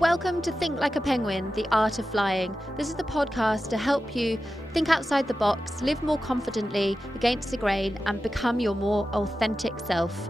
Welcome to Think Like a Penguin, the art of flying. This is the podcast to help you think outside the box, live more confidently against the grain, and become your more authentic self.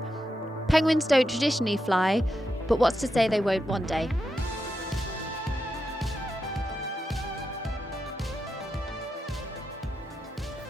Penguins don't traditionally fly, but what's to say they won't one day?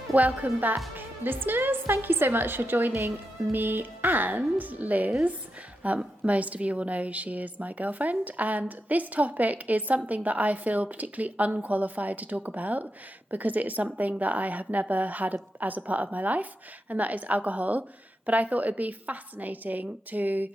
Welcome back, listeners. Thank you so much for joining me and Liz. Um, most of you will know she is my girlfriend, and this topic is something that I feel particularly unqualified to talk about because it is something that I have never had a, as a part of my life, and that is alcohol. But I thought it'd be fascinating to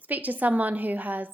speak to someone who has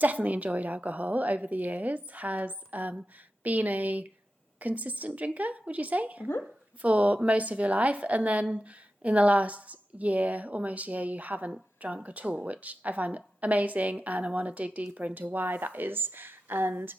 definitely enjoyed alcohol over the years, has um, been a consistent drinker, would you say? Mm-hmm for most of your life, and then in the last year, almost year, you haven't drunk at all, which I find amazing, and I want to dig deeper into why that is, and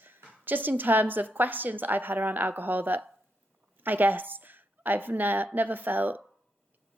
just in terms of questions I've had around alcohol that I guess I've ne- never felt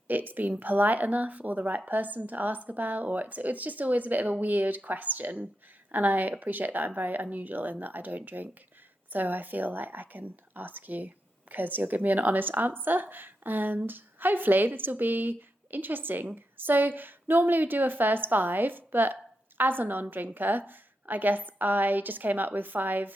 it's been polite enough or the right person to ask about, or it's it's just always a bit of a weird question, and I appreciate that I'm very unusual in that I don't drink, so I feel like I can ask you because you'll give me an honest answer. And hopefully this will be interesting. So, normally we do a first five, but as a non drinker, I guess I just came up with five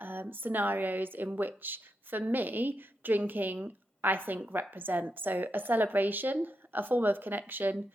um, scenarios in which, for me, drinking I think represents so a celebration, a form of connection,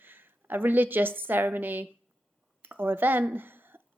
a religious ceremony or event.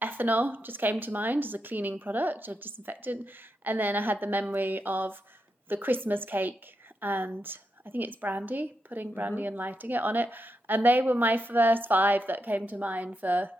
Ethanol just came to mind as a cleaning product or disinfectant. And then I had the memory of the Christmas cake and I think it's brandy, putting brandy mm-hmm. and lighting it on it. And they were my first five that came to mind for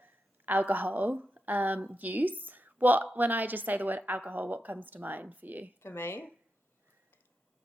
alcohol um, use. What when I just say the word alcohol, what comes to mind for you? For me,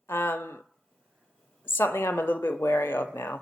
um, something I'm a little bit wary of now.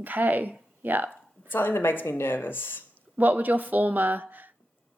Okay, yeah. Something that makes me nervous. What would your former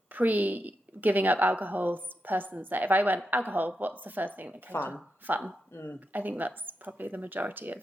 pre giving up alcohol person say? If I went alcohol, what's the first thing that came fun. to fun? Mm. I think that's probably the majority of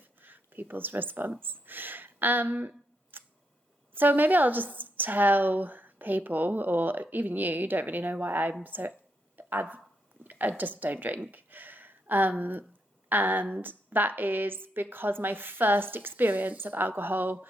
people's response. Um, so maybe I'll just tell people, or even you, you don't really know why I'm so. i I just don't drink, um, and that is because my first experience of alcohol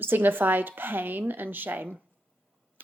signified pain and shame,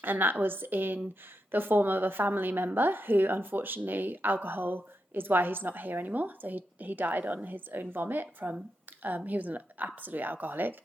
and that was in the form of a family member who, unfortunately, alcohol is why he's not here anymore. So he, he died on his own vomit from, um, he was an absolute alcoholic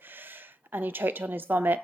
and he choked on his vomit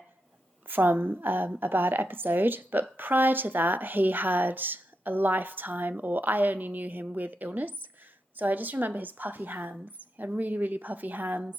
from um, a bad episode. But prior to that, he had a lifetime, or I only knew him with illness. So I just remember his puffy hands. He had really, really puffy hands,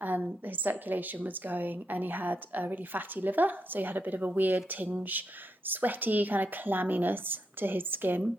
and his circulation was going, and he had a really fatty liver. So he had a bit of a weird tinge sweaty kind of clamminess to his skin.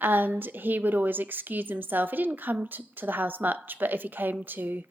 And he would always excuse himself. He didn't come to, to the house much, but if he came to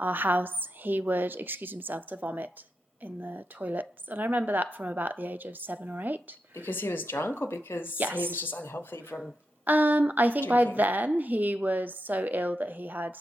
our house, he would excuse himself to vomit in the toilets. And I remember that from about the age of seven or eight. Because he was drunk or because yes. he was just unhealthy from. Um, I think drinking? by then he was so ill that he had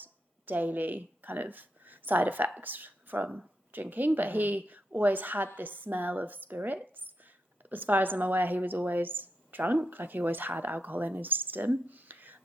daily kind of side effects from drinking, but he always had this smell of spirits as far as I'm aware, he was always drunk, like he always had alcohol in his system.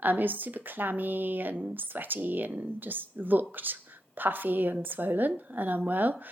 Um, he was super clammy and sweaty and just looked puffy and swollen and unwell.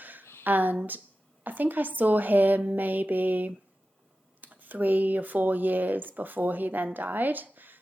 And I think I saw him maybe three or four years before he then died.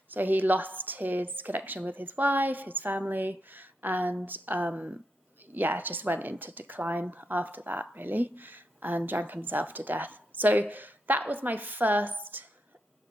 So he lost his connection with his wife, his family, and um, yeah, just went into decline after that, really, and drank himself to death. So that was my first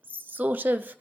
sort of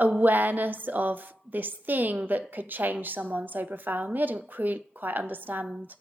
awareness of this thing that could change someone so profoundly. I didn't quite understand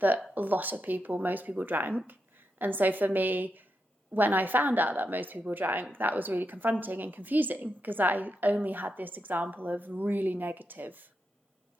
that a lot of people, most people drank. And so for me, when I found out that most people drank, that was really confronting and confusing because I only had this example of really negative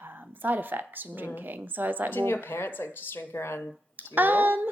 um, side effects from mm. drinking. So I was like, didn't well, your parents like just drink around? Um,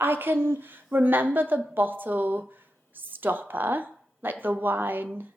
I can remember the bottle stopper, like the wine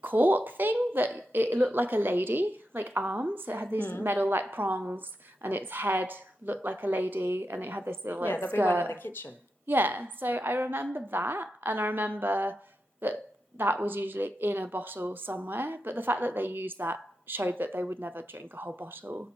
cork thing that it looked like a lady, like arms. So it had these mm. metal like prongs and its head looked like a lady, and it had this little Yeah, like, there'll be one skirt. in the kitchen. Yeah, so I remember that, and I remember that that was usually in a bottle somewhere. But the fact that they used that showed that they would never drink a whole bottle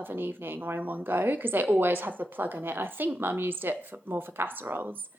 of an evening or in one go because they always had the plug in it. And I think Mum used it for, more for casseroles,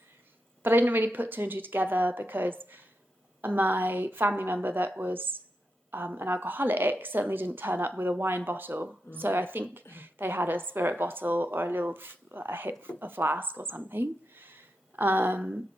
but I didn't really put two and two together because my family member that was um, an alcoholic certainly didn't turn up with a wine bottle. So I think they had a spirit bottle or a little a hip a flask or something. Um,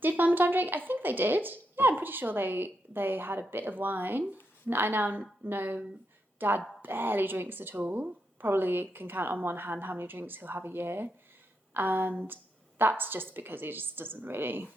did Mum and Dad drink? I think they did. Yeah, I'm pretty sure they they had a bit of wine. I now know Dad barely drinks at all. Probably can count on one hand how many drinks he'll have a year, and that's just because he just doesn't really.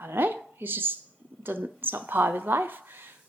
I don't know. He's just doesn't. It's not part of his life.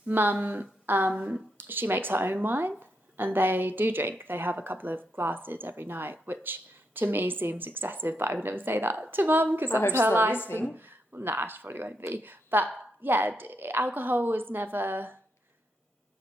Mum, um, she makes her own wine, and they do drink. They have a couple of glasses every night, which to me seems excessive, but I would never say that to Mum because I that's her not life. and- well, nah, she probably won't be. But yeah, alcohol was never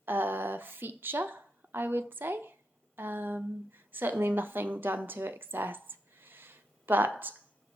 a feature, I would say. Um, certainly nothing done to excess. But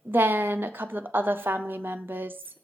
then a couple of other family members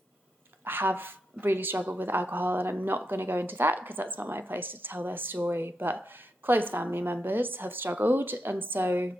have really struggled with alcohol, and I'm not going to go into that because that's not my place to tell their story. But close family members have struggled, and so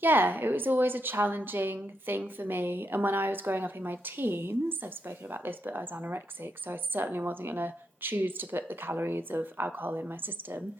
yeah, it was always a challenging thing for me. And when I was growing up in my teens, I've spoken about this, but I was anorexic, so I certainly wasn't going to choose to put the calories of alcohol in my system.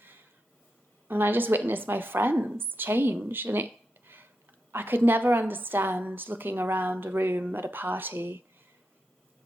And I just witnessed my friends change, and it. I could never understand looking around a room at a party,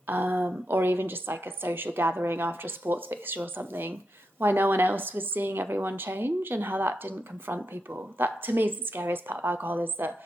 um, or even just like a social gathering after a sports fixture or something, why no one else was seeing everyone change and how that didn't confront people. That to me is the scariest part of alcohol is that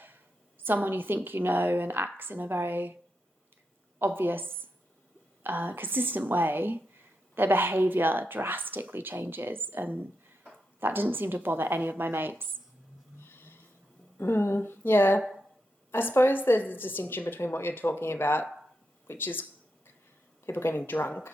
someone you think you know and acts in a very obvious, uh, consistent way, their behaviour drastically changes, and that didn't seem to bother any of my mates. Mm, yeah. I suppose there's a distinction between what you're talking about, which is people getting drunk,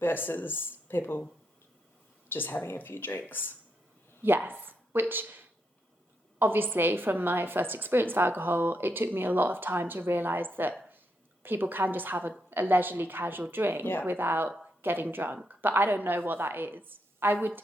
versus people just having a few drinks. Yes, which obviously, from my first experience of alcohol, it took me a lot of time to realise that people can just have a, a leisurely, casual drink Yeah. without getting drunk. But I don't know what that is. I would,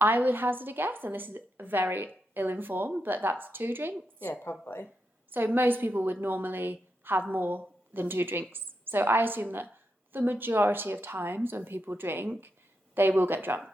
I would hazard a guess, and this is very ill-informed, but that's two drinks. Yeah, probably. So most people would normally have more than two drinks. So I assume that the majority of times when people drink, they will get drunk.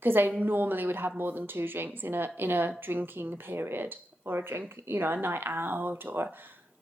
Because they normally would have more than two drinks in a in a drinking period or a drink, you know, a night out or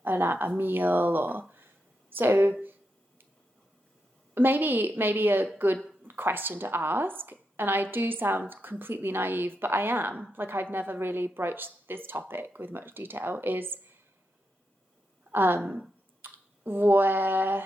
a, a meal or so maybe maybe a good question to ask and I do sound completely naive, but I am. Like I've never really broached this topic with much detail. Is um, where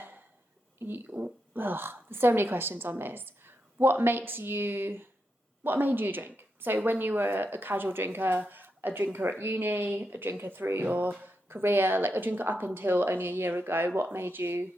you, ugh, there's so many questions on this. What makes you? What made you drink? So when you were a casual drinker, a drinker at uni, a drinker through your career, like a drinker up until only a year ago, what made you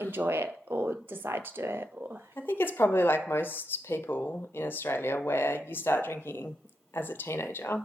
enjoy it or decide to do it or I think it's probably like most people in Australia where you start drinking as a teenager.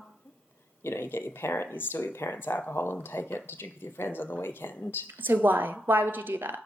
You know, you get your parent, you steal your parents' alcohol and take it to drink with your friends on the weekend so why why would you do that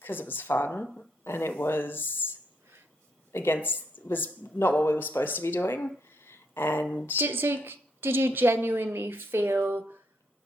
because it was fun and it was against it was not what we were supposed to be doing. And Did, so did you genuinely feel?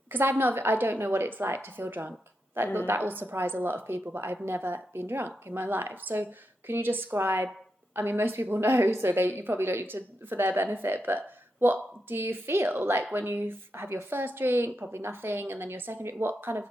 Because I've not, I don't know what it's like to feel drunk. That mm. that will surprise a lot of people, but I've never been drunk in my life. So can you describe? I mean, most people know, so they you probably don't need to for their benefit. But what do you feel like when you have your first drink? Probably nothing, and then your second drink. What kind of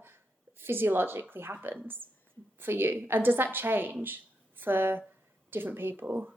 physiologically happens for you, and does that change for different people?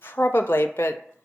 Probably, but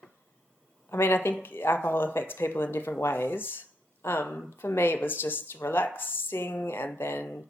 I mean, I think alcohol affects people in different ways. Um, for me, it was just relaxing, and then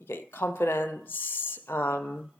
you get your confidence, um,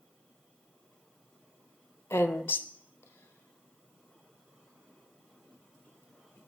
and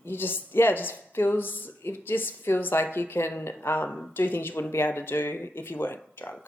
you just yeah, it just feels it just feels like you can um, do things you wouldn't be able to do if you weren't drunk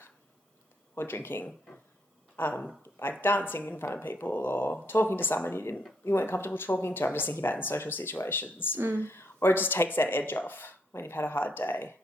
or drinking. Um, like dancing in front of people or talking to someone you didn't you weren't comfortable talking to. I'm just thinking about in social situations, Mm. Or it just takes that edge off when you've had a hard day.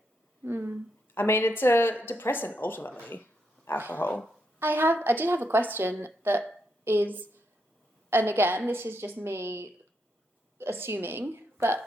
Mm. I mean, it's a depressant ultimately. Alcohol. I have I did have a question that is and again this is just me assuming but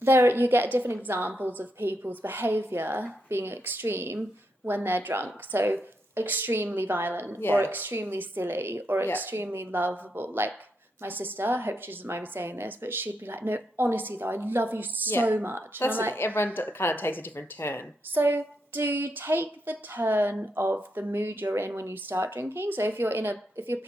there you get different examples of people's behavior being extreme when they're drunk so extremely violent or extremely silly or Yeah. extremely lovable like my sister I hope she doesn't mind me saying this but she'd be like no honestly though I love you so Yeah. much And that's I'm everyone kind of takes a different turn. so, do you take the turn of the mood you're in when you start drinking? So, if you're in a if you're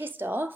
pissed off,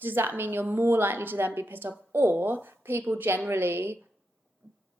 does that mean you're more likely to then be pissed off, or people generally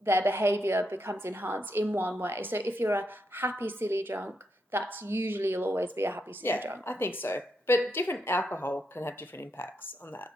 their behavior becomes enhanced in one way? So, if you're a happy silly drunk, that's usually you'll always be a happy silly Yeah, drunk. I think so. But different alcohol can have different impacts on that.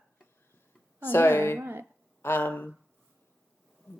Oh, so yeah, right. um,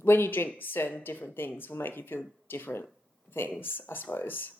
when you drink certain different things will make you feel different things, I suppose.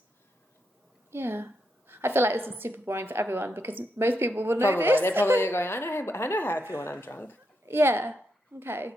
yeah. I feel like this is super boring for everyone because most people will know Probably this. they're probably going. I know. I know how I feel when I'm drunk. Yeah. Okay.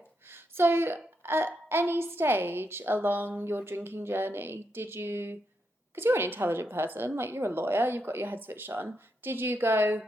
So, at any stage along your drinking journey, did you, because you're an intelligent person, like you're a lawyer, you've got your head switched on, did you go,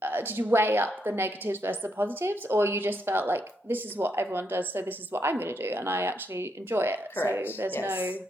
uh, did you weigh up the negatives versus the positives, or you just felt like this is what everyone does, so this is what I'm going to do, and I actually enjoy it? Correct, So, there's yes.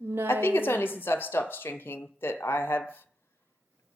no, no. I think it's only since I've stopped drinking that I have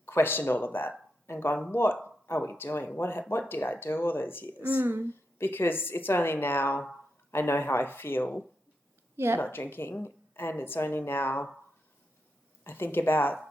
questioned all of that and gone, "What are we doing? What ha- what did I do all those years?" Mm, Because it's only now I know how I feel yeah. not drinking, and it's only now I think about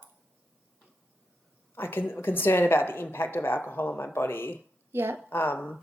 I can concerned about the impact of alcohol on my body. Yeah. Um,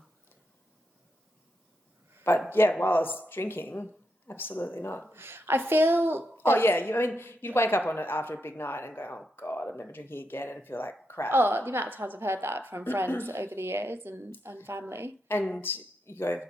but yeah, while I was drinking, absolutely not. I feel. Oh yeah, you I mean you'd wake up on it after a big night and go, "Oh God, I'm never drinking again," and feel like crap. Oh, the amount of times I've heard that from friends over the years and, and family. And you go,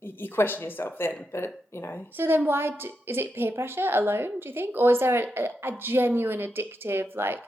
you question yourself then, but you know, So then, why do, is it peer pressure alone? Do you think, or is there a, a, a genuine addictive like?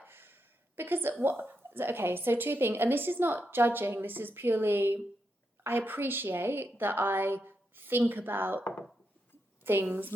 Because what? Okay, so two things, and this is not judging. This is purely. I appreciate that I think about things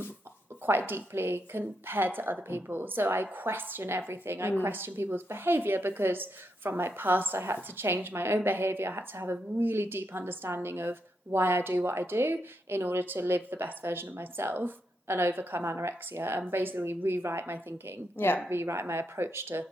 quite deeply compared to other people. So I question everything. I Mm. question people's behavior because from my past, I had to change my own behavior. I had to have a really deep understanding of why I do what I do in order to live the best version of myself and overcome anorexia and basically rewrite my thinking, Yeah. rewrite my approach to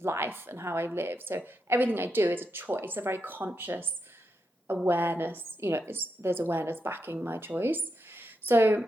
life and how I live. So everything I do is a choice, a very conscious awareness. You know, there's awareness backing my choice. So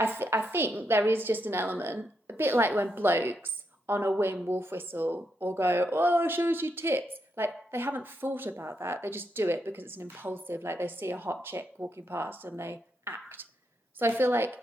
I, th- I think there is just an element, a bit like when blokes on a whim wolf whistle or go, oh, shows you tits. Like they haven't thought about that. They just do it because it's an impulsive, like they see a hot chick walking past and they act. So I feel like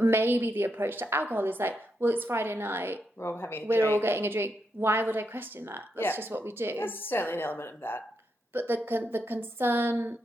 maybe the approach to alcohol is like, well, it's Friday night. we're all having a We're all getting a drink. Why would I question that? That's Yeah. just what we do. There's certainly an element of that. But the con- the concern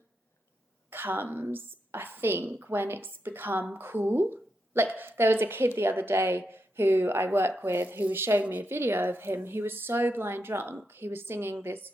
comes, I think, when it's become cool. Like there was a kid the other day who I work with who was showing me a video of him. He was so blind drunk. He was singing this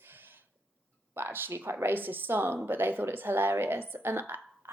well, actually quite racist song, but they thought it's hilarious. And I,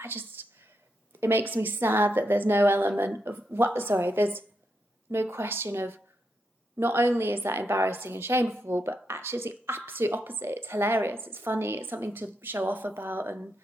I just it makes me sad that there's no element of what sorry, there's no question of not only is that embarrassing and shameful, but actually it's the absolute opposite. It's hilarious. It's funny. It's something to show off about. And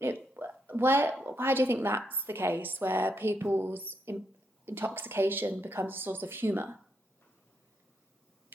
it, where why do you think that's the case? Where people's in, intoxication becomes a source of humor,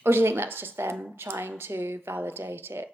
or do you think that's just them trying to validate it?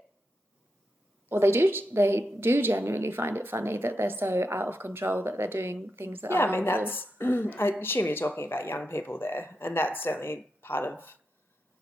Or they do they do genuinely find it funny that they're so out of control that they're doing things that Yeah, I mean that's. I assume you're talking about young people there, and that's certainly part of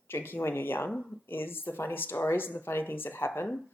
drinking when you're young is the funny stories and the funny things that happen.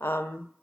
Um,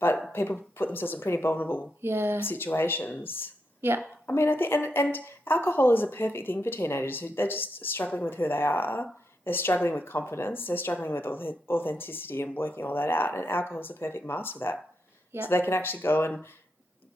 but people put themselves in pretty vulnerable yeah situations. yeah I mean, I think, and, and alcohol is a perfect thing for teenagers who they're just struggling with who they are. They're struggling with confidence. They're struggling with authenticity and working all that out. And alcohol is a perfect mask for that. Yeah. So they can actually go and,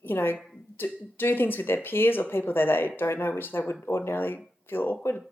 you know, do, do things with their peers or people that they don't know, which they would ordinarily feel awkward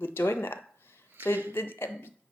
with doing that. So the,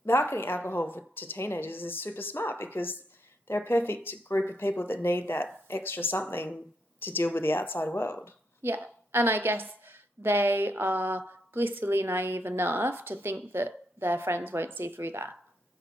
marketing alcohol for, to teenagers is super smart because they're a perfect group of people that need that extra something to deal with the outside world. Yeah. And I guess they are blissfully naive enough to think that their friends won't see through that.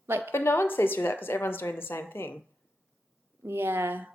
Like, But no one sees through that because everyone's doing the same thing. yeah.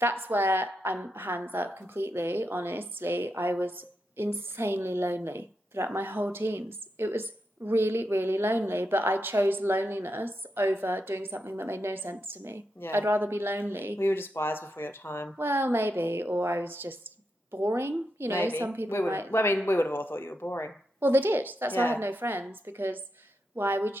That's where I'm hands up completely, honestly. I was insanely lonely throughout my whole teens. It was really, really lonely, but I chose loneliness over doing something that made no sense to me. Yeah. I'd rather be lonely. We were just wise before your time. Well, maybe, or I was just boring. You know, Maybe. some people we would, might. I mean, we would have all thought you were boring. Well, they did. That's why I had no friends because why would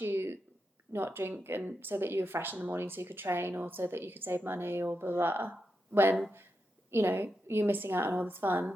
you not drink and so that you were fresh in the morning so you could train or so that you could save money or blah blah when you know you're missing out on all this fun.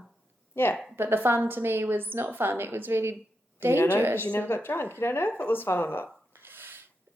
Yeah. But the fun to me was not fun. It was really You don't know dangerous. because you never got drunk. You don't know if it was fun or not.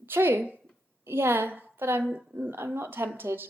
True. Yeah, but I'm I'm not tempted.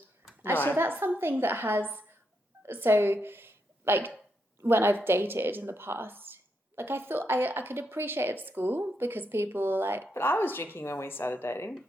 Actually, that's something that has so like when I've dated in the past. Like I thought I, I could appreciate at school because people were like But I was drinking when we started dating.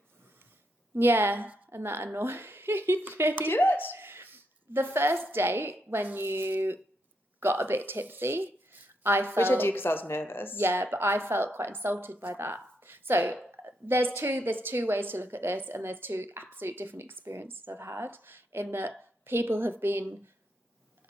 yeah, and that annoyed me. Did it? The first date when you got a bit tipsy, I Which I did because I was nervous. Yeah, but I felt quite insulted by that. So there's two there's two ways to look at this, and there's two absolute different experiences I've had in that people have been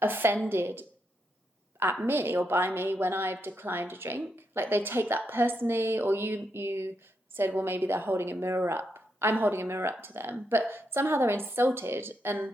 offended at me or by me when I've declined a drink. Like they take that personally, or you you said, well, maybe they're holding a mirror up. I'm holding a mirror up to them, but somehow they're insulted, and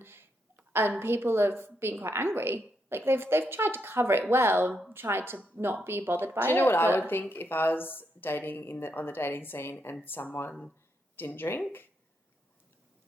and people have been quite angry. Like they've they've tried to cover it well, tried to not be bothered by it. Do you know it. what I would think if I was dating in the on the dating scene and someone didn't drink?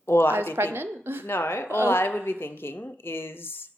All I I'd was be think- pregnant. no, all. I would be thinking is,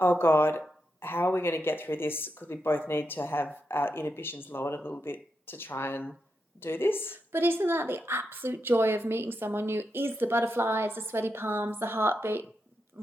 oh God, how are we going to get through this? Because we both need to have our inhibitions lowered a little bit to try and do this. But isn't that the absolute joy of meeting someone new? Is the butterflies, the sweaty palms, the heartbeat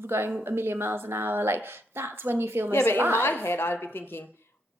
going a million miles an hour? Like that's when you feel most yeah, but in my head, I'd be thinking,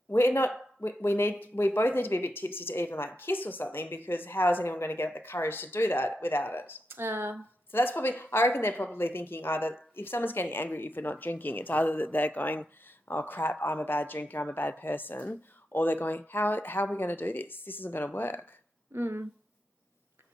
we're not. We, we need. We both need to be a bit tipsy to even like kiss or something because how is anyone going to get the courage to do that without it? Uh, So that's probably, I reckon they're probably thinking either if someone's getting angry at you for not drinking, it's either that they're going, oh crap, I'm a bad drinker, I'm a bad person, or they're going, how, how are we going to do this? This isn't going to work. mm,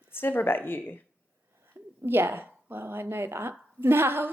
It's never about you. yeah. Well, I know that now.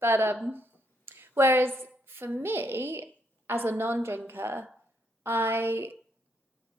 but um, whereas for me, as a non-drinker, I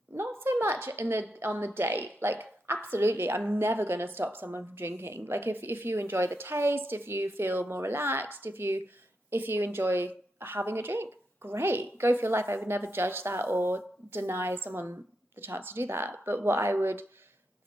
not so much in the on the date. Like absolutely, I'm never going to stop someone from drinking. Like if if you enjoy the taste, if you feel more relaxed, if you if you enjoy having a drink, great, go for your life. I would never judge that or deny someone the chance to do that. But what I would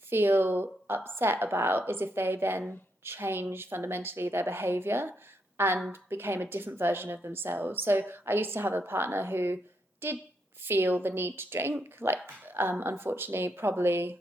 feel upset about is if they then change fundamentally their behavior and became a different version of themselves. So I used to have a partner who did feel the need to drink, like um, unfortunately, probably.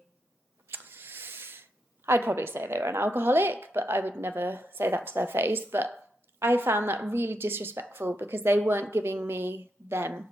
I'd probably say they were an alcoholic, but I would never say that to their face. But I found that really disrespectful because they weren't giving me them.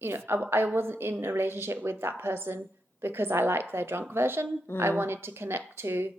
You know, I, I wasn't in a relationship with that person because I liked their drunk version. I Mm. wanted to connect to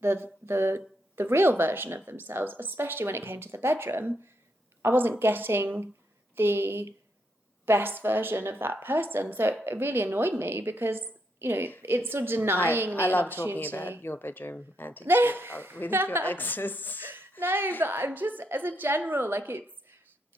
the the the real version of themselves, especially when it came to the bedroom. I wasn't getting the best version of that person, so it really annoyed me because you know it's sort of denying me. I love talking about your bedroom antics with your exes. No, but I'm just as a general, like it's.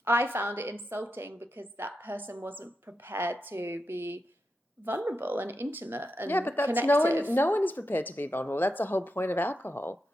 I found it insulting because that person wasn't prepared to be vulnerable and intimate and Yeah, but that's connective. no one. No one is prepared to be vulnerable. That's the whole point of alcohol.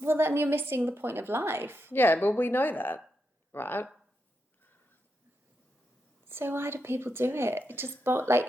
Well, then you're missing the point of life. Yeah, well, we know that, right? So why do people do it? It just like.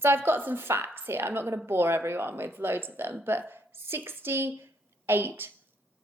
So I've got some facts here. I'm not going to bore everyone with loads of them, but sixty-eight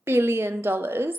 billion dollars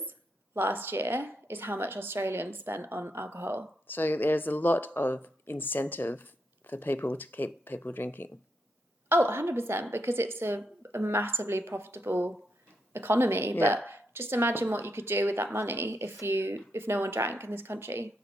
last year is how much Australians spent on alcohol. So there's a lot of incentive for people to keep people drinking. Oh, 100%, because it's a, a massively profitable economy. Yeah. But just imagine what you could do with that money if you if no one drank in this country.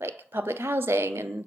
Like public housing and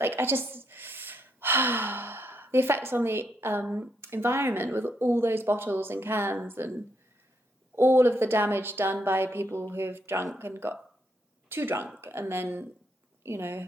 like I just the effects on the um, environment with all those bottles and cans and all of the damage done by people who've drunk and got too drunk and then you know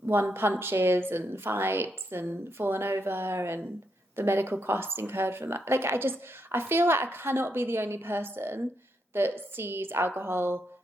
one punches and fights and fallen over and the medical costs incurred from that. Like i just i feel like i cannot be the only person that sees alcohol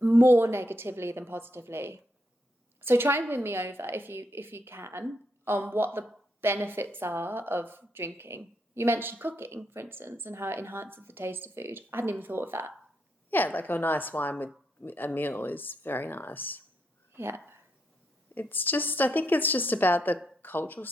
more negatively than positively. So try and win me over if you if you can on what the benefits are of drinking you mentioned cooking for instance and how it enhances the taste of food. I hadn't even thought of that. Yeah, like a nice wine with a meal is very nice. yeah. It's just, I think it's just about the cultural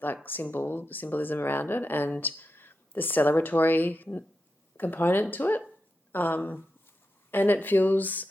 like symbol symbolism around it and the celebratory component to it, um, and it feels,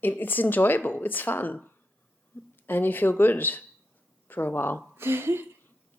it, it's enjoyable. It's fun, and you feel good for a while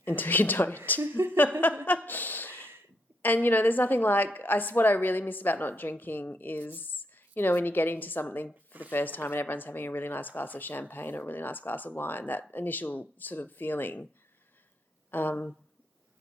until you don't. and you know, there's nothing like I. What I really miss about not drinking is you know, when you get into something for the first time and everyone's having a really nice glass of champagne or a really nice glass of wine, that initial sort of feeling, um,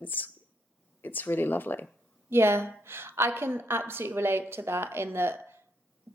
it's it's really lovely. Yeah, I can absolutely relate to that in that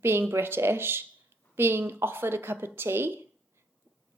being British, being offered a cup of tea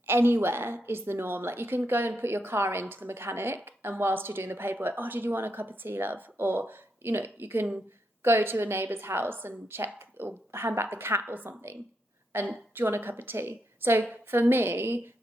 anywhere is the norm. Like you can go and put your car into the mechanic, and whilst you're doing the paperwork, oh, did you want a cup of tea, love? Or you know, you can go to a neighbour's house and check or hand back the cat or something, and do you want a cup of tea? So for me,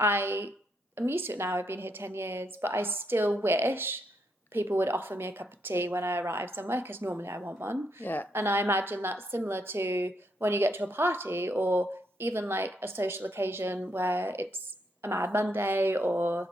I am used to it now. I've been here ten years, but I still wish people would offer me a cup of tea when I arrive somewhere because normally I want one. Yeah, And I imagine that's similar to when you get to a party or even like a social occasion where it's a Mad Monday or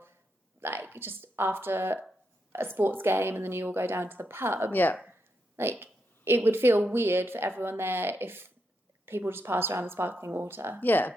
like just after a sports game and then you all go down to the pub. yeah, Like it would feel weird for everyone there if people just passed around the sparkling water. yeah.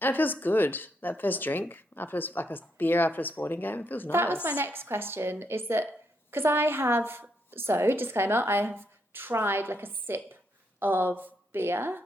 And it feels good. That first drink after a- like a beer after a sporting game, it feels nice. That was my next question is that because I have, so disclaimer, I have tried like a sip of beer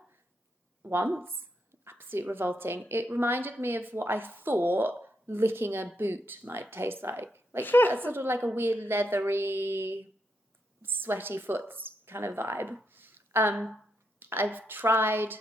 once. Absolute revolting. It reminded me of what I thought licking a boot might taste like. Like a sort of like a weird leathery, sweaty foot kind of vibe. Um, I've tried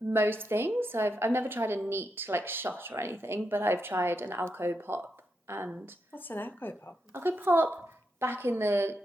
most things. So I've, I've never tried a neat like shot or anything, but I've tried an Alco pop and What's an alcohol pop? Alco pop back in the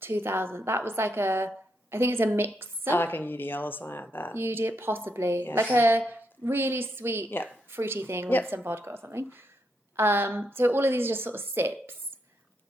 2000s. That was like a, I think it's a mixer. Like a UDL or something like that. did possibly Yeah. like a really sweet Yeah. fruity thing Yep. with some vodka or something. Um, so all of these are just sort of sips,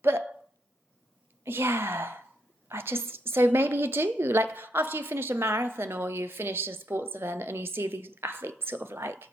but yeah, I just so maybe you do like after you finish a marathon or you finish a sports event and you see these athletes sort of like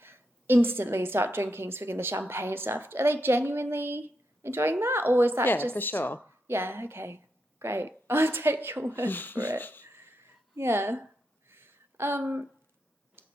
instantly start drinking, swigging the champagne and stuff. Are they genuinely enjoying that, or is that yeah, just for sure. yeah, okay. Great. I'll take your word for it. Yeah. Um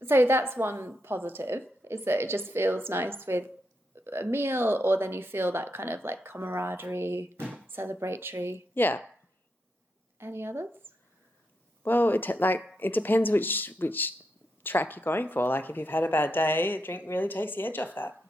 so that's one positive is that it just feels nice with a meal or then you feel that kind of like camaraderie, celebratory. Yeah. Any others? Well, it like it depends which which track you're going for. Like if you've had a bad day, a drink really takes the edge off that.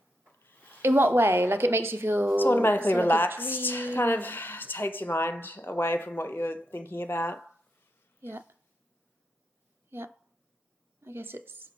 In what way? Like it makes you feel It's automatically sort of relaxed. Kind of takes your mind away from what you're thinking about. Yeah. Yeah. I guess it's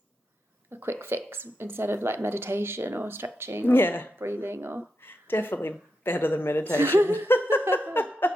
a quick fix instead of like meditation or stretching or Yeah. breathing or Definitely better than meditation.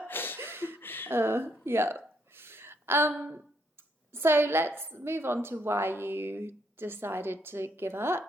Uh, yeah. Um, so let's move on to why you decided to give up,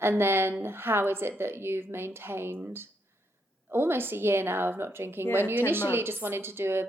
and then how is it that you've maintained almost a year now of not drinking when you initially months. just wanted to do a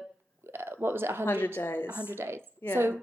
uh, what was it, 100 100 days. 100 days. Yeah. So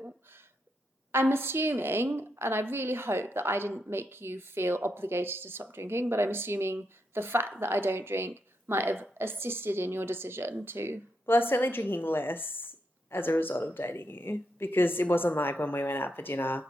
I'm assuming, and I really hope that I didn't make you feel obligated to stop drinking, but I'm assuming the fact that I don't drink might have assisted in your decision to well, I was certainly drinking less as a result of dating you because it wasn't like when we went out for dinner,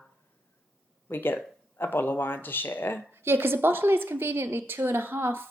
we get a bottle of wine to share. Yeah, because a bottle is conveniently two and a half.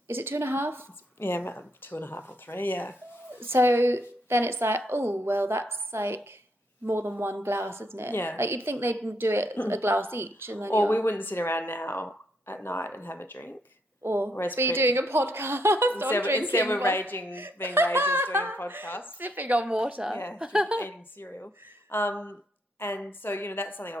Is it two and a half? Yeah, two and a half or three. Yeah, So then it's like, oh well, that's like more than one glass, isn't it? Yeah. Like you'd think they'd do it a glass each, and then or we wouldn't sit around now at night and have a drink. or Whereas be pre- doing a podcast on Instead, drinking, instead we're raging, being rages doing a podcast. sipping on water. yeah, eating cereal. Um, and so you know that's something I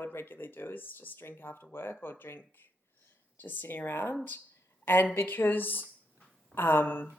would regularly do is just drink after work or drink just sitting around. And because um,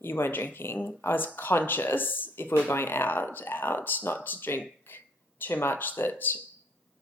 you weren't drinking, I was conscious if we were going out, out, not to drink too much. That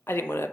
I didn't want to.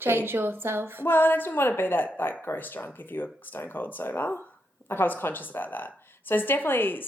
Change yourself. Well, I didn't want to be that like gross drunk if you were stone cold sober. Like I was conscious about that. So it's definitely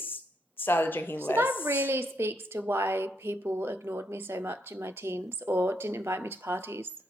started drinking So less. that really speaks to why people ignored me so much in my teens or didn't invite me to parties.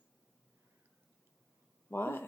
Why?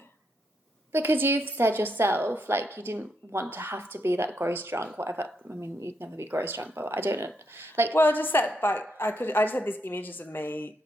Because you've said yourself, like you didn't want to have to be that gross drunk, whatever. I mean, you'd never be gross drunk, but I don't know. Like, Well, I just that, like, I could, I just had these images of me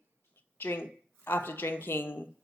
drink after drinking,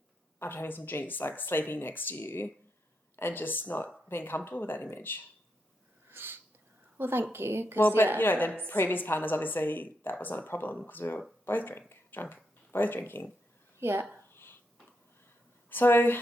after having some drinks, like sleeping next to you, and just not being comfortable with that image. well, thank you. Well, but yeah, you know, the previous partners, obviously, that was not a problem because we were both drink, drunk, both drinking. yeah, So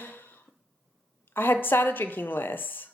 I had started drinking less,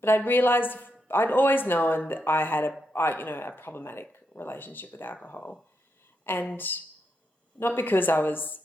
but I'd realised I'd always known that I had a, I, you know, a problematic relationship with alcohol, and not because I was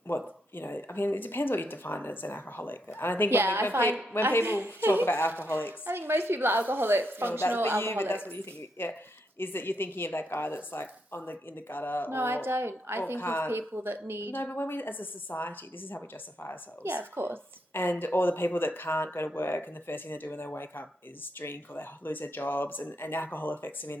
what you know. I mean, it depends what you define as an alcoholic, and I think Yeah, I when, when, find- pe- when I- people talk about alcoholics, I think most people are alcoholics, you know, functional that, but you, but alcoholics. that's what you think. Yeah, is that you're thinking of that guy that's like on the in the gutter? no, or, I don't. I think can't- of people that need. No, but when we, as a society, this is how we justify ourselves yeah, of course. and all the people that can't go to work and the first thing they do when they wake up is drink or they lose their jobs and, and alcohol affects them in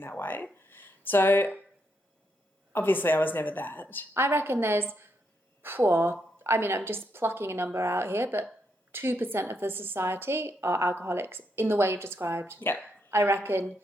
that way so obviously i was never that I reckon there's poor. I mean, I'm just plucking a number out here, but two percent of the society are alcoholics in the way you've described. yeah I reckon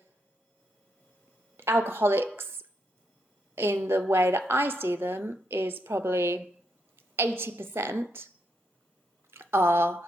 alcoholics, in the way that I see them, is probably eighty percent are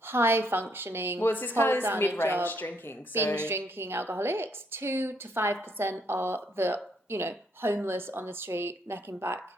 high functioning. well it's this kind of this mid-range drinking so binge drinking alcoholics. Two to five percent are the you know homeless on the street, necking back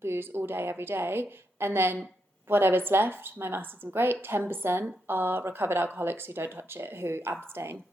booze all day every day, and then whatever's left, my maths isn't great. Ten percent are recovered alcoholics who don't touch it, who abstain.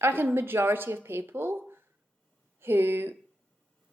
I reckon majority of people who.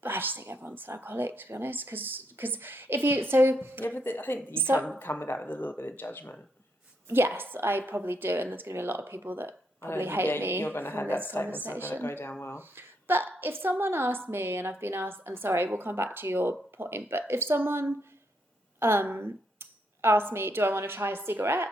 I just think everyone's an alcoholic, to be honest, because because if you so yeah but i think you So- come, come with that with a little bit of judgment yes, I probably do, and there's going to be a lot of people that probably hate me. you're going to have that statement it's not going conversation. to go down well But if someone asked me, and I've been asked, and sorry, we'll come back to your point, but if someone um, asked me, do I want to try a cigarette?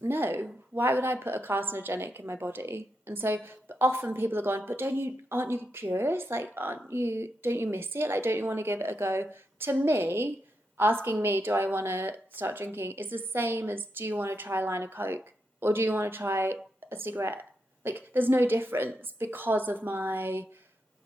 No. Why would I put a carcinogenic in my body? And so, but often people are going, but don't you, aren't you curious? Like, aren't you, don't you miss it? Like, don't you want to give it a go? To me, asking me, do I want to start drinking is the same as, do you want to try a line of Coke? Or do you want to try a cigarette? Like, there's no difference because of my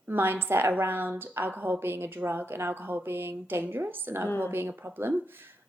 mindset around alcohol being a drug and alcohol being dangerous and alcohol being a problem.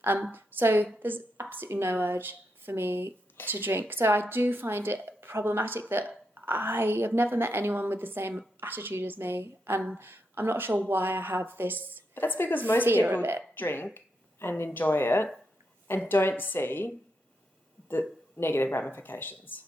Um, so there's absolutely no urge for me to drink. So I do find it problematic that I have never met anyone with the same attitude as me, and I'm not sure why I have this. but that's because most people drink and enjoy it and don't see the negative ramifications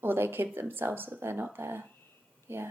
Or they kid themselves that they're not there. Yeah.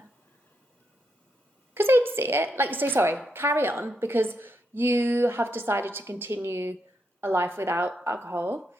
Because they'd see it. Like, so sorry, carry on because you have decided to continue a life without alcohol.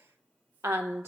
And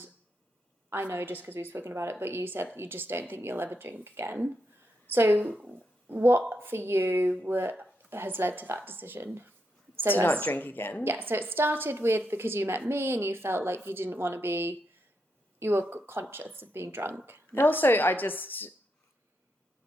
I know just because we've spoken about it, but you said you just don't think you'll ever drink again. So, what for you were, has led to that decision? So to not drink again Yeah, so it started with because you met me and you felt like you didn't want to be, you were conscious of being drunk. And also, I just,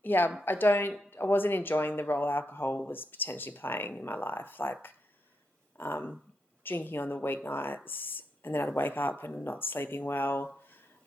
yeah, I don't, I wasn't enjoying the role alcohol was potentially playing in my life. Like, um, drinking on the weeknights, and then I'd wake up and not sleeping well.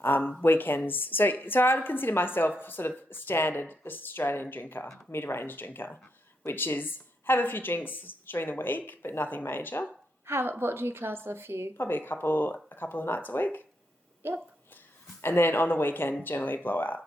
Um, weekends, so so I would consider myself sort of standard Australian drinker, mid-range drinker, which is have a few drinks during the week, but nothing major. How? What do you class as for you? Probably a couple a couple of nights a week. Yep. and then on the weekend generally blowout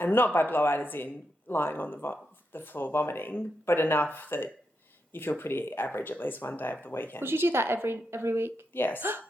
and not by blowout as in lying on the, vo- the floor vomiting but enough that you feel pretty average at least one day of the weekend Would you do that every every week? yes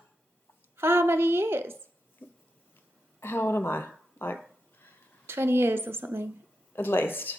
For how many years? How old am I? Like, 20 years or something. at least.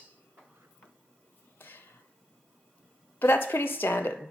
But that's pretty standard.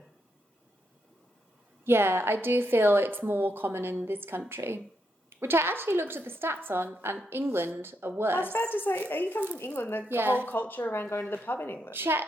Yeah, I do feel it's more common in this country. Which I actually looked at the stats on, and England are worse. I was about to say, are you come from England? The Yeah. whole culture around going to the pub in England. Check.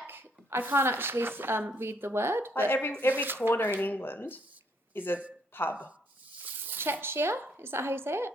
I can't actually um, read the word, Like but every every corner in England is a pub. Czechia, is that how you say it?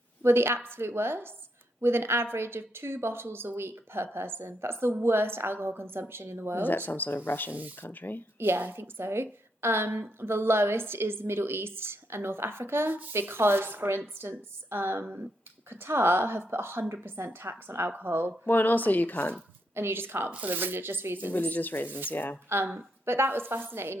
Were the absolute worst, with an average of two bottles a week per person. That's the worst alcohol consumption in the world. Is that some sort of Russian country? Yeah, I think so. Um, the lowest is Middle East and North Africa because, for instance, um, Qatar have put 100% tax on alcohol Well, and also you can't and you just can't for the religious reasons. religious reasons. Yeah. Um, but that was fascinating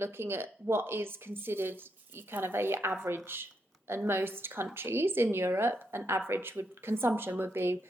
looking at what is considered kind of a average in most countries in Europe. An average would consumption would be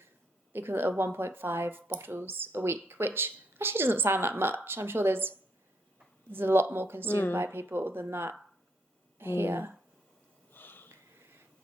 equivalent of 1.5 bottles a week, which actually doesn't sound that much. I'm sure there's there's a lot more consumed mm. by people than that here.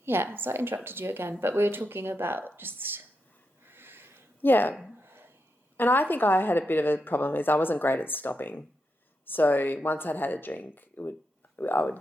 Yeah, so I interrupted you again, but we were talking about just Yeah. And I think I had a bit of a problem is I wasn't great at stopping. So once I'd had a drink, it would I would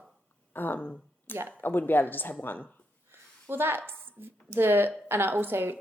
um, yeah. I wouldn't be able to just have one. Well, that's the, and I also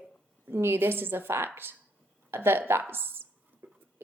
knew this as a fact that that's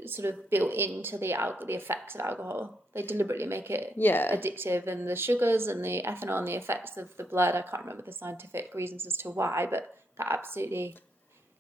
sort of built into the al- the effects of alcohol. They deliberately make it Yeah. addictive, and the sugars and the ethanol and the effects of the blood. I can't remember the scientific reasons as to why, but that absolutely,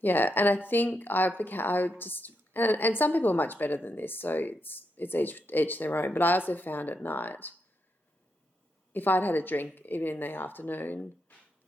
Yeah, and I think I became I just and, and some people are much better than this, so it's it's each each their own. But I also found at night, if I'd had a drink even in the afternoon,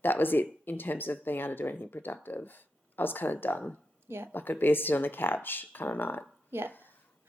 that was it in terms of being able to do anything productive. I was kind of done. yeah, Like I'd be a sit on the couch kind of night. yeah.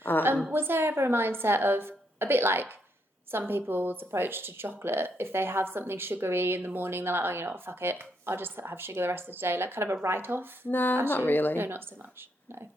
Um, Um, was there ever a mindset of a bit like some people's approach to chocolate? If they have something sugary in the morning, they're like, oh, you know what, fuck it, I'll just have sugar the rest of the day, like kind of a write off. no, not really. No, not so much. No.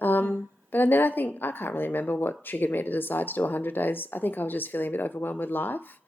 Um, but then I think I can't really remember what triggered me to decide to do 100 days. I think I was just feeling a bit overwhelmed with life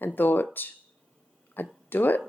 and thought I'd do it,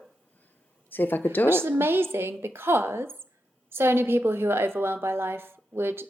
see if I could do it. Which is amazing because so many people who are overwhelmed by life would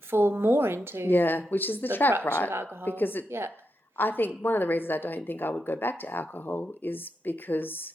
fall more into Yeah, which is the, the trap, right? alcohol. Because it, yeah, I think one of the reasons I don't think I would go back to alcohol is because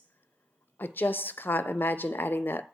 I just can't imagine adding that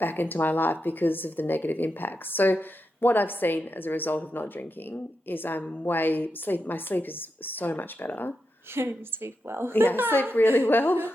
back into my life because of the negative impacts. So what I've seen as a result of not drinking is I'm way sleep. My sleep is so much better. you speak well. yeah, I sleep really well.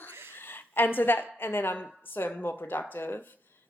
And so that, and then I'm so more productive.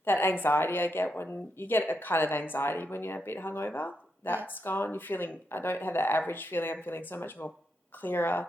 That anxiety I get when you get a kind of anxiety when you're a bit hungover, that's gone. You're feeling, I don't have that average feeling. I'm feeling so much more clearer.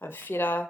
I'm fitter.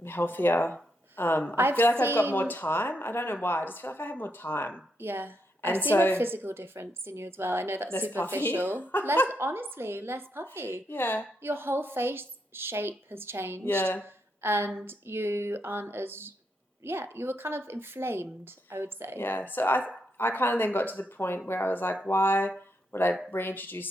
I'm healthier. Um, I I've feel like I've got more time. I don't know why. I just feel like I have more time. Yeah. And I've seen so- a physical difference in you as well. I know that's Less puffy. superficial. less honestly, less puffy. Yeah. Your whole face shape has changed. Yeah. And you aren't as yeah, you were kind of inflamed, I would say. Yeah. So I I kind of then got to the point where I was like, why would I reintroduce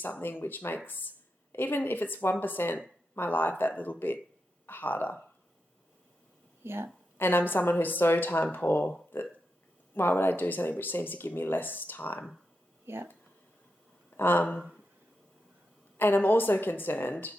something which makes even if it's one percent my life that little bit harder? Yeah. And I'm someone who's so time poor that why would I do something which seems to give me less time? Yeah. Um, and I'm also concerned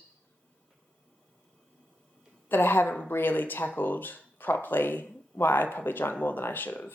that I haven't really tackled properly why I probably drunk more than I should have.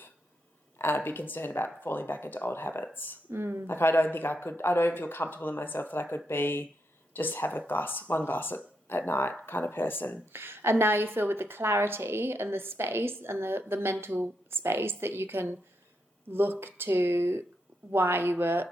And I'd be concerned about falling back into old habits. Mm. Like I don't think I could. I don't feel comfortable in myself that I could be just have a glass, one glass at, at night kind of person. And now you feel with the clarity and the space and the, the mental space that you can look to why you were,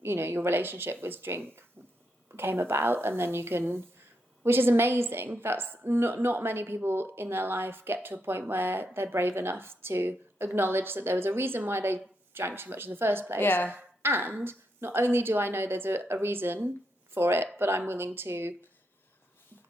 you know, your relationship with drink came about, and then you can, which is amazing. That's not not many people in their life get to a point where they're brave enough to acknowledge that there was a reason why they drank too much in the first place. Yeah, And not only do I know there's a, a reason for it, but I'm willing to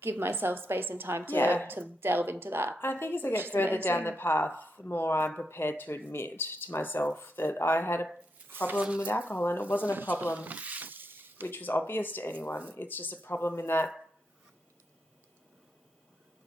give myself space and time to, Yeah. to delve into that. I think as I get further down the path, the more I'm prepared to admit to myself that I had a problem with alcohol, and it wasn't a problem which was obvious to anyone. It's just a problem in that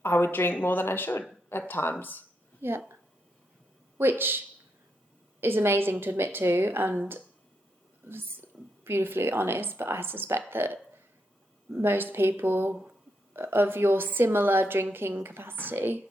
I would drink more than I should at times. Yeah. Which is amazing to admit to and beautifully honest, but I suspect that most people of your similar drinking capacity,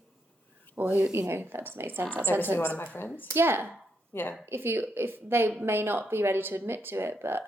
or who, you know, that doesn't make sense. That Every sentence. one of my friends. Yeah. Yeah. If you, if they may not be ready to admit to it, but,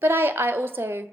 but I, I also,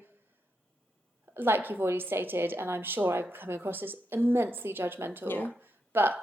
like you've already stated, and I'm sure I've come across as immensely judgmental, Yeah. but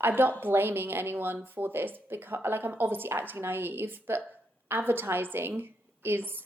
I'm not blaming anyone for this because, like, I'm obviously acting naive, but advertising is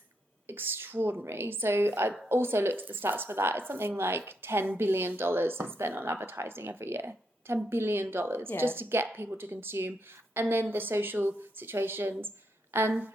extraordinary. So I also looked at the stats for that. It's something like $10 billion is spent on advertising every year. $10 billion Yeah. just to get people to consume. And then the social situations. And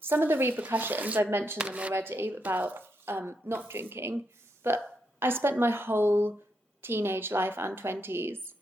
some of the repercussions, I've mentioned them already about um, not drinking, but I spent my whole teenage life and 20s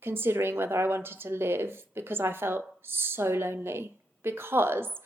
considering whether I wanted to live because I felt so lonely. Because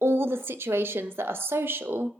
all the situations that are social,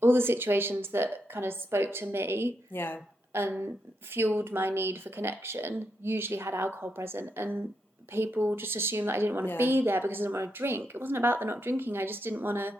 all the situations that kind of spoke to me Yeah. and fueled my need for connection usually had alcohol present and people just assumed that I didn't want to Yeah. be there because I didn't want to drink. It wasn't about the not drinking. I just didn't want to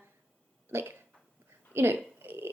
like you know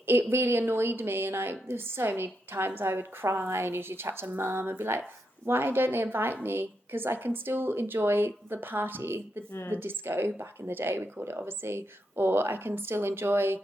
it really annoyed me and I there's so many times I would cry and usually chat to mum and be like why don't they invite me because I can still enjoy the party the, the disco back in the day we called it obviously or I can still enjoy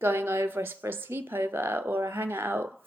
going over for a sleepover or a hangout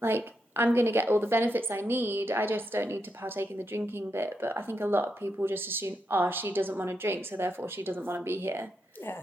like I'm going to get all the benefits I need. I just don't need to partake in the drinking bit. But I think a lot of people just assume, oh, she doesn't want to drink, so therefore she doesn't want to be here. Yeah.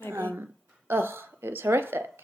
Maybe. Um, ugh, it was horrific.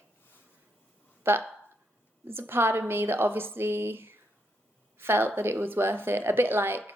But there's a part of me that obviously felt that it was worth it. A bit like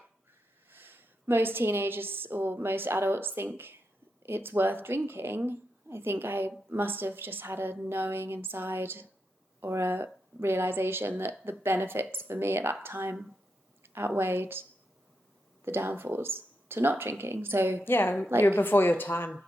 most teenagers or most adults think it's worth drinking. I think I must have just had a knowing inside or a realization that the benefits for me at that time outweighed the downfalls to not drinking. So yeah. like- you're before your time.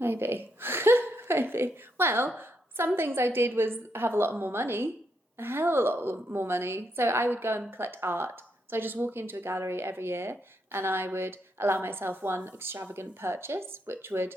Maybe. Maybe. Well, some things I did was have a lot more money, a hell of a lot more money. So I would go and collect art. So I just walk into a gallery every year and I would allow myself one extravagant purchase, which would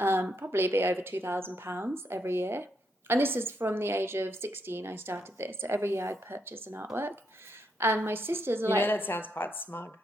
um, probably be over £2,000 every year. And this is from the age of 16, I started this. So every year I'd purchase an artwork. And my sisters are You like, know that sounds quite smug.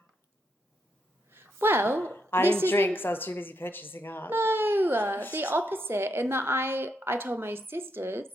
well, I this didn't is drink, so I was too busy purchasing art. No, uh, the opposite. In that I I told my sisters,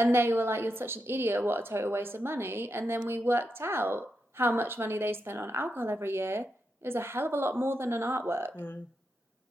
and they were like, "You're such an idiot! What a total waste of money!" And then we worked out how much money they spent on alcohol every year. It was a hell of a lot more than an artwork. Mm.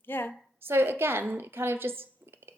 Yeah. So again, it kind of just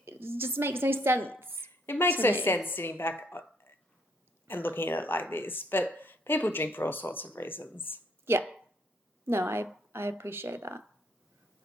it just makes no sense. It makes no me. sense sitting back uh, and looking at it like this, but people drink for all sorts of reasons. Yeah, no, I I appreciate that.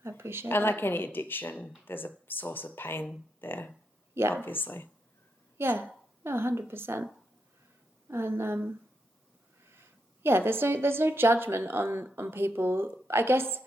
I appreciate And that. like any addiction, there's a source of pain there, yeah, obviously. Yeah, no, hundred percent. And um, yeah, there's no there's no judgment on on people. I guess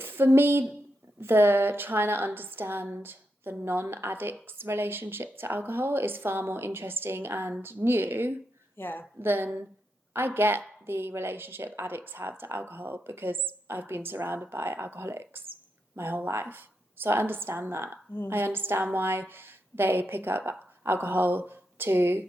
for me, the trying to understand the non-addict's relationship to alcohol is far more interesting and new Yeah. than I get the relationship addicts have to alcohol because I've been surrounded by alcoholics my whole life. So I understand that. I understand why they pick up alcohol to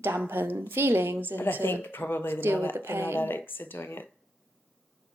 dampen feelings and But I think probably the deal with the pain. addicts are doing it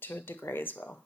to a degree as well.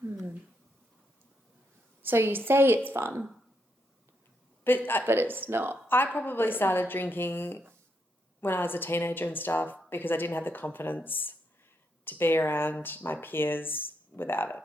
Hmm. so you say it's fun, But I, but it's not. I probably started drinking when I was a teenager and stuff because I didn't have the confidence to be around my peers without it.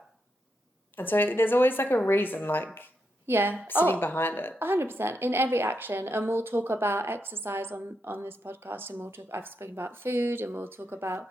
And so there's always like a reason, like Yeah. sitting Oh, behind it. hundred percent in every action, and we'll talk about exercise on on this podcast, and we'll talk. I've spoken about food, and we'll talk about.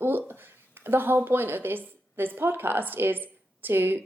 Well, the whole point of this this podcast is to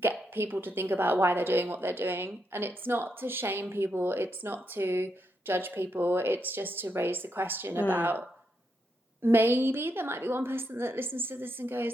get people to think about why they're doing what they're doing, and it's not to shame people. It's not to judge people. It's just to raise the question Hmm. about maybe there might be one person that listens to this and goes,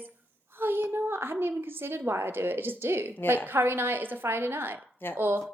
"Oh, you know what? I hadn't even considered why I do it. I just do." Yeah. Like curry night is a Friday night, Yeah. or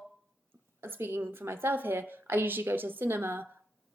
speaking for myself here, I usually go to cinema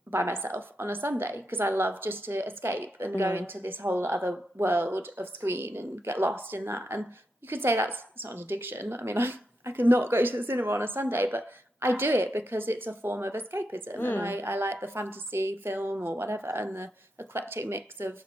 by myself on a Sunday because I love just to escape and go Mhm. into this whole other world of screen and get lost in that. And you could say that's it's not an addiction. I mean, I, I could not go to the cinema on a Sunday, but I do it because it's a form of escapism and Mm. I, I like the fantasy film or whatever and the eclectic mix of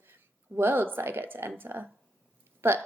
worlds that I get to enter. But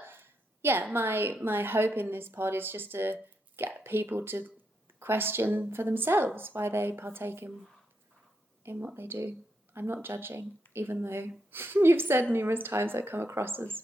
yeah, my my hope in this pod is just to get people to question for themselves why they partake in in what they do. I'm not judging, even though you've said numerous times I come across as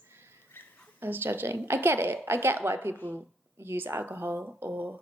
as judging. I get it. I get why people use alcohol or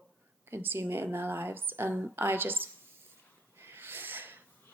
consume it in their lives, and I just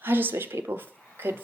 I just wish people could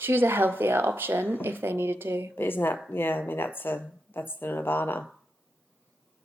choose a healthier option if they needed to. But isn't that yeah? I mean, that's a that's the nirvana.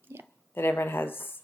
Yeah. That everyone has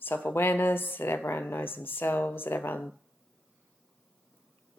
self awareness. That everyone knows themselves. That everyone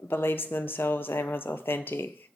believes in themselves. And everyone's authentic.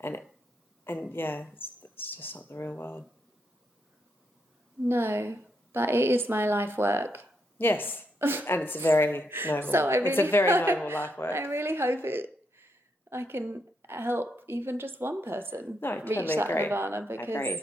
And and yeah, it's, it's just not the real world. No, but it is my life work. Yes, and it's a very noble. So I really it's a very noble life work. I really hope it. I can help even just one person No, reach that agree. nirvana I because agree.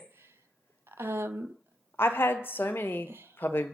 um, I've had so many probably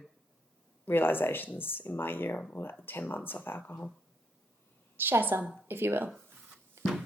realizations in my year, well, ten months of alcohol. share some, if you will.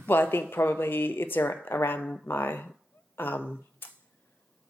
Well, I think probably it's around my um,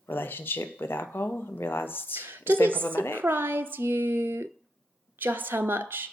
relationship with alcohol. I realised it's Does it problematic. surprise you just how much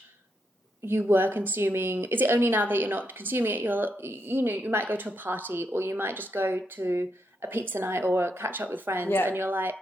you were consuming? Is it only now that you're not consuming it? You're, you know, you might go to a party or you might just go to a pizza night or catch up with friends, Yeah. and you're like,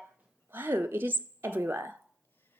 "Whoa, it is everywhere."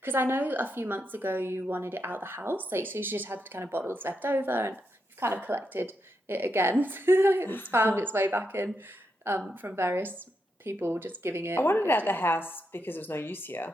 Because I know a few months ago you wanted it out of the house, like so you just had kind of bottles left over, and you've kind of collected it again. it's found its way back in um, from various people just giving it. I wanted it out the house because there was no use here.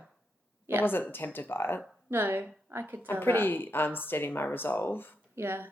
Yeah. I wasn't tempted by it. No, I could. Tell I'm pretty um, steady in my resolve. Yeah.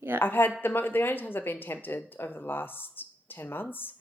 Yeah. I've had the mo- the only times I've been tempted over the last ten months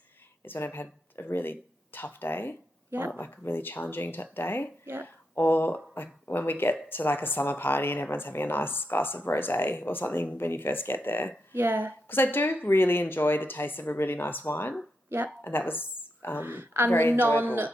is when I've had a really tough day, Yeah. like a really challenging t- day, Yeah. or like when we get to like a summer party and everyone's having a nice glass of rosé or something when you first get there. Yeah. Because I do really enjoy the taste of a really nice wine. Yeah. and that was um, And very the non, enjoyable.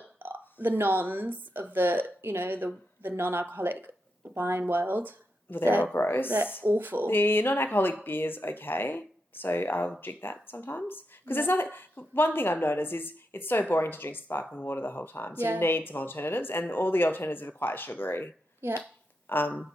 the nons of the you know the the non-alcoholic wine world, Well, they're all they're- gross. they're awful. The non-alcoholic beer's okay, so I'll drink that sometimes. Because there's nothing. One thing I've noticed is it's so boring to drink sparkling water the whole time. So Yeah. you need some alternatives, and all the alternatives are quite sugary. Yeah. Um.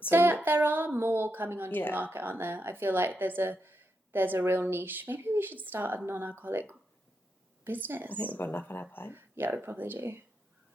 So there there are more coming onto Yeah. the market, aren't there? I feel like there's a there's a real niche. Maybe we should start a non-alcoholic business. I think we've got enough on our plate. Yeah, we probably do.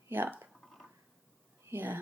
Yeah. Yeah.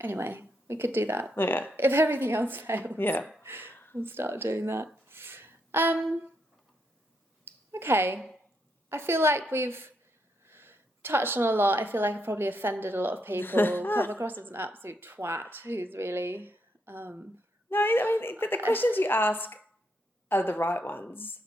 Anyway, we could do that Yeah. if everything else fails. Yeah. We'll start doing that. Um. Okay, I feel like we've touched on a lot. I feel like I've probably offended a lot of people. come across as an absolute twat who's really. Um, No, I mean, but the questions you ask are the right ones.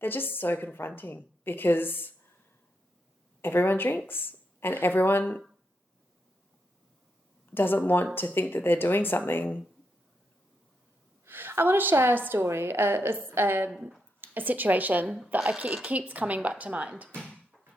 They're just so confronting because everyone drinks and everyone doesn't want to think that they're doing something. I want to share a story, a, a, um, a situation that I keep, keeps coming back to mind,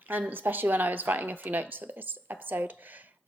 and especially when I was writing a few notes for this episode,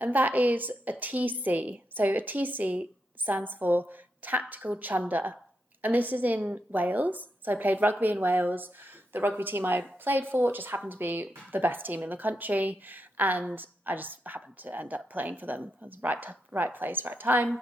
and that is a TC. So a TC stands for Tactical Chunder, and this is in Wales. So I played rugby in Wales. The rugby team I played for just happened to be the best team in the country, and I just happened to end up playing for them. It was right, right place, right time.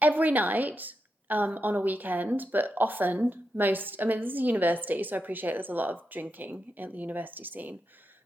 Every night um, on a weekend, but often most. I mean, this is university, so I appreciate there's a lot of drinking in the university scene.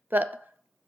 But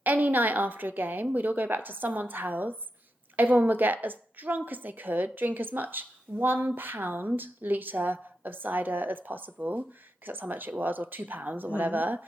any night after a game, we'd all go back to someone's house. Everyone would get as drunk as they could, drink as much one pound litre of cider as possible, because that's how much it was, or two pounds or whatever.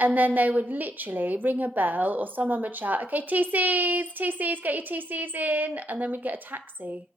And then they would literally ring a bell, or someone would shout, Okay, TCs, TCs, get your TCs in. And then we'd get a taxi.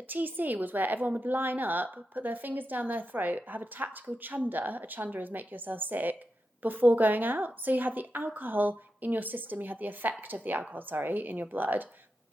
A TC was where everyone would line up, put their fingers down their throat, have a tactical chunder. A chunder is make yourself sick before going out. So you had the alcohol in your system, you had the effect of the alcohol, sorry, in your blood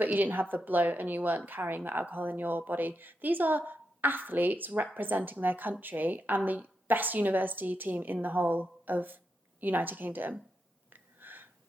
but you didn't have the bloat and you weren't carrying the alcohol in your body. These are athletes representing their country and the best university team in the whole of United Kingdom.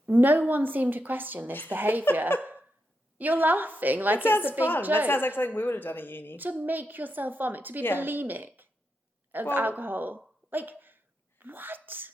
No one seemed to question this behaviour. You're laughing like that it's sounds a big fun. joke. That sounds like something we would have done at uni. to make yourself vomit, to be Yeah. bulimic of Well- alcohol. Like, what?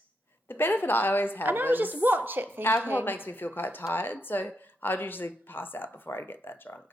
The benefit I always had And I would just watch it thinking. alcohol makes me feel quite tired, so I would usually pass out before I'd get that drunk.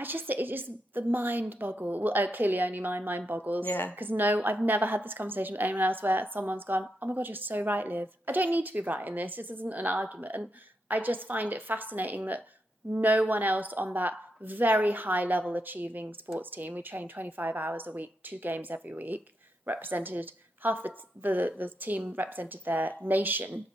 I just, it just, the mind boggle. Well, oh, clearly only my mind boggles. Yeah. Because no, I've never had this conversation with anyone else where someone's gone, oh my God, you're so right, Liv. I don't need to be right in this. This isn't an argument. I just find it fascinating that no one else on that very high level achieving sports team, we train 25 hours a week, two games every week, represented half the, the, the team represented their nation.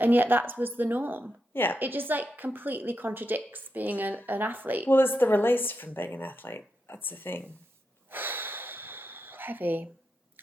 And yet that was the norm. Yeah. It just like completely contradicts being a, an athlete. Well, it's the release from being an athlete. That's the thing. Heavy.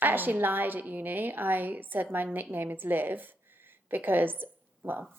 I actually lied at uni. I said my nickname is Liv because, well,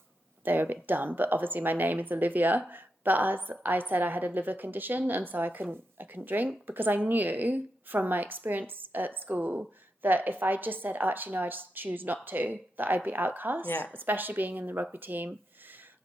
they were a bit dumb, but obviously my name is Olivia. But as I said, I had a liver condition, and so I couldn't I couldn't drink because I knew from my experience at school that if I just said, oh, actually no, I just choose not to, that I'd be outcast. Yeah. Especially being in the rugby team.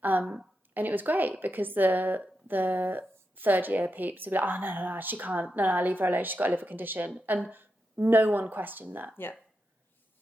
Um, and it was great because the the third year peeps would be like, oh no no no, she can't, no no, leave her alone, she's got a liver condition, and no one questioned that. Yeah.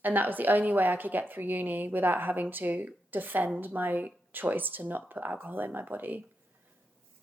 And that was the only way I could get through uni without having to defend my choice to not put alcohol in my body.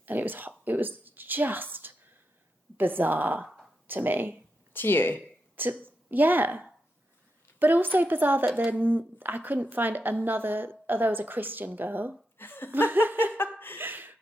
And it was it was just bizarre to me. To you. To yeah, but also bizarre that then I couldn't find another. Oh, there was a Christian girl,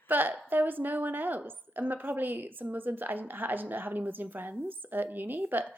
but there was no one else. And probably some Muslims. I didn't. Ha- I didn't have any Muslim friends at uni, but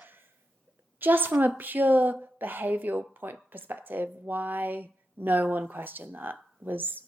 just from a pure behavioural point perspective, why no one questioned that was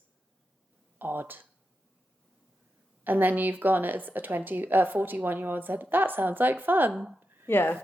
odd. And then you've gone as a 20, uh, 41 year old said, that sounds like fun. Yeah.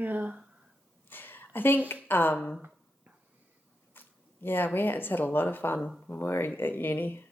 Yeah. I think, um, yeah, we had had a lot of fun when we were at uni,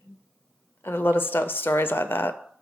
and a lot of stuff, stories like that,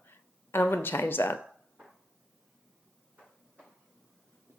and I wouldn't change that.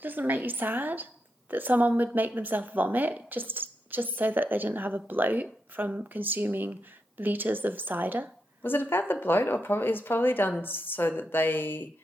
doesn't make you sad that someone would make themselves vomit just just so that they didn't have a bloat from consuming liters of cider. Was it about the bloat, or probably it was probably done so that they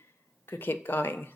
could keep going?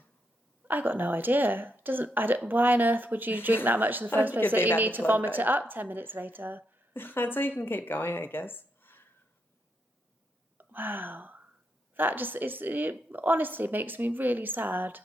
I got no idea. Doesn't I don't, why on earth would you drink that much in the first place that you need to vomit though. it up ten minutes later? That's so you can keep going, I guess. Wow, that just is it honestly makes me really sad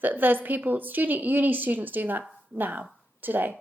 that there's people student uni students doing that now today.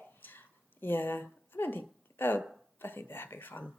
Yeah, I don't think they'll. I think they're having fun.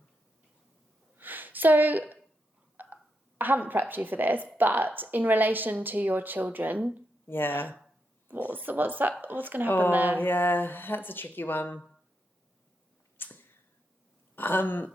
So I haven't prepped you for this, but in relation to your children, Yeah. what's what's that? What's going to happen Oh, there? yeah, that's a tricky one. Um,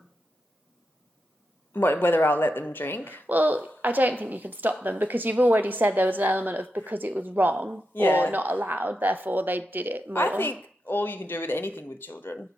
whether I'll let them drink? Well, I don't think you can stop them because you've already said there was an element of because it was wrong Yeah. or not allowed, therefore they did it more. I think all you can do with anything with children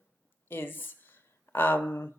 is um,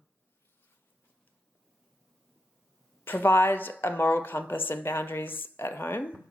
provide a moral compass and boundaries at home,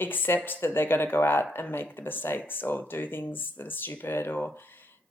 accept that they're going to go out and make the mistakes or do things that are stupid or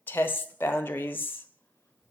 test boundaries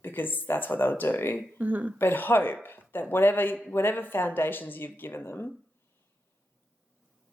because that's what they'll do. Mm-hmm. But hope that whatever whatever foundations you've given them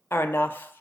are enough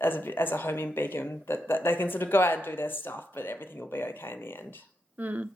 as a, as a homing beacon that, that they can sort of go out and do their stuff, but everything will be okay in the end. Mm.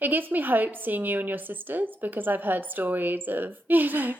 It gives me hope seeing you and your sisters because I've heard stories of, you know,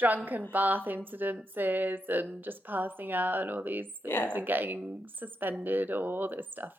drunken bath incidences and just passing out and all these things Yeah. and getting suspended or all this stuff.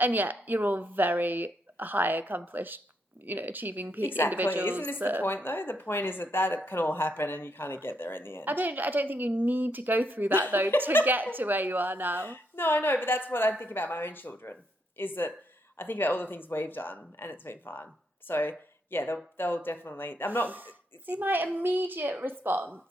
And yet you're all very high accomplished, you know, achieving peak Exactly. individuals. Isn't this that- the point though? The point is that that can all happen and you kind of get there in the end. I don't. I don't think you need to go through that though to get to where you are now. No, I know, but that's what I think about my own children. Is that I think about all the things we've done and it's been fun. So yeah, they'll they'll definitely. I'm not. See, my immediate response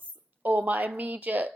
or my immediate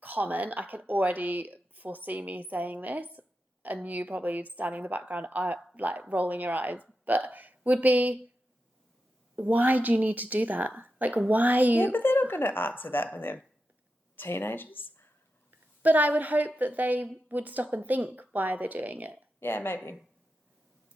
comment, I can already foresee me saying this. and you probably standing in the background, uh, like rolling your eyes, but would be, why do you need to do that? Like, why are you? Yeah, but they're not going to answer that when they're teenagers. But I would hope that they would stop and think why they're doing it. Yeah, maybe.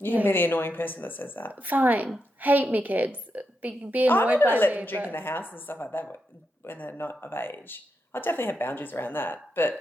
You can be the annoying person that says that. Fine, hate me, kids. Be, be I'm annoyed not by let me. them drink in the house and stuff like that when they're not of age. I'll definitely have boundaries around that, but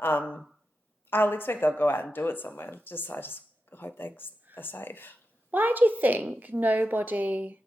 um, I'll expect they'll go out and do it somewhere. Just I just hope they are safe. Why do you think nobody,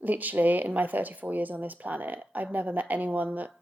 literally in my 34 years on this planet, I've never met anyone that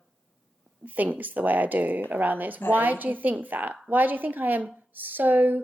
thinks the way I do around this? Why do you think that? Why do you think I am so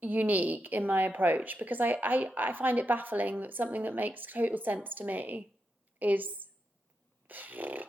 unique in my approach? Because I, I, I find it baffling that something that makes total sense to me is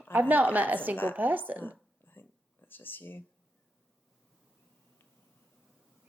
I I've don't met a single that. person. No, I think that's just you.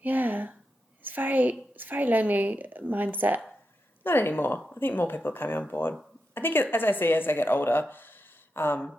Yeah. It's very it's very lonely mindset. Not anymore. I think more people are coming on board. I think as I see as I get older, um,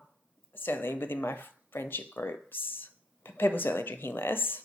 certainly within my friendship groups, people certainly drinking less,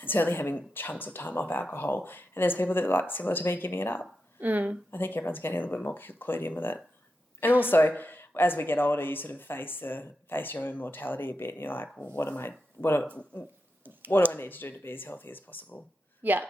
and certainly having chunks of time off alcohol. And there's people that are like similar to me giving it up. Mm. I think everyone's getting a little bit more cl- clued in with it. And also, as we get older, you sort of face the face your own mortality a bit. And you're like, well, what am I? What do, what do I need to do to be as healthy as possible? Yeah.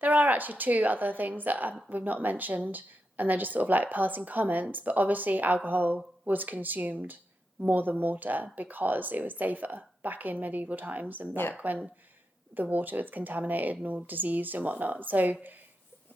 There are actually two other things that um, we've not mentioned, and they're just sort of like passing comments. But obviously, alcohol was consumed more than water because it was safer back in medieval times and back when the water was contaminated and all diseased and whatnot. So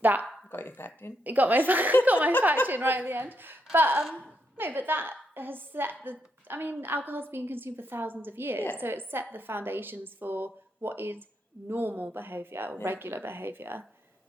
that Got your fact in. it got my got my fact in right at the end. But um, no, but that has set the. I mean, alcohol's been consumed for thousands of years, Yeah. so it's set the foundations for what is normal behaviour or Yeah. regular behaviour.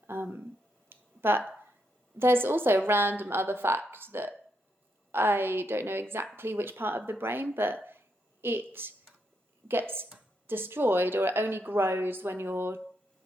Um, but there's also a random other fact that I don't know exactly which part of the brain, but it gets destroyed or it only grows when you're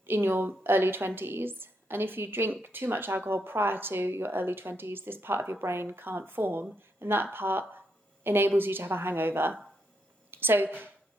in your early 20s. And if you drink too much alcohol prior to your early 20s, this part of your brain can't form, and that part enables you to have a hangover. So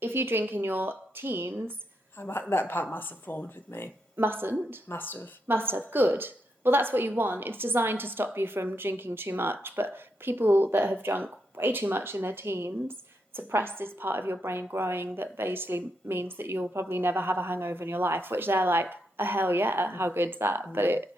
if you drink in your teens, That part must have formed with me. mustn't, Must have. must have good. Well, that's what you want. It's designed to stop you from drinking too much. But people that have drunk way too much in their teens suppress this part of your brain growing that basically means that you'll probably never have a hangover in your life, which they're like, oh, hell yeah, how good's that? Mm. But it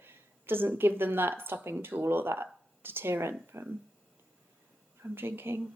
doesn't give them that stopping tool or that deterrent from from drinking.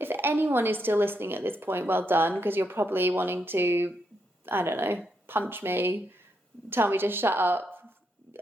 If anyone is still listening at this point, well done, because you're probably wanting to, I don't know, punch me, tell me to shut up.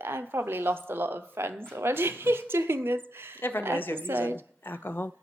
I've probably lost a lot of friends already doing this. Everyone knows you're using alcohol.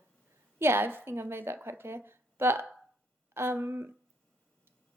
Yeah, I think I've made that quite clear. But um,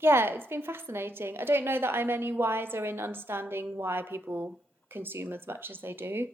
yeah, it's been fascinating. I don't know that I'm any wiser in understanding why people consume as much as they do,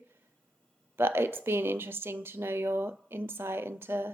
but it's been interesting to know your insight into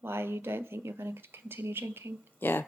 why you don't think you're going to continue drinking. Yeah.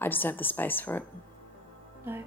I just have the space for it. No.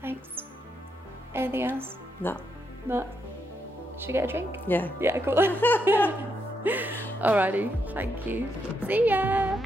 Thanks. Anything else? No. No. Should we get a drink? Yeah. Yeah, cool. Alrighty, thank you. See ya.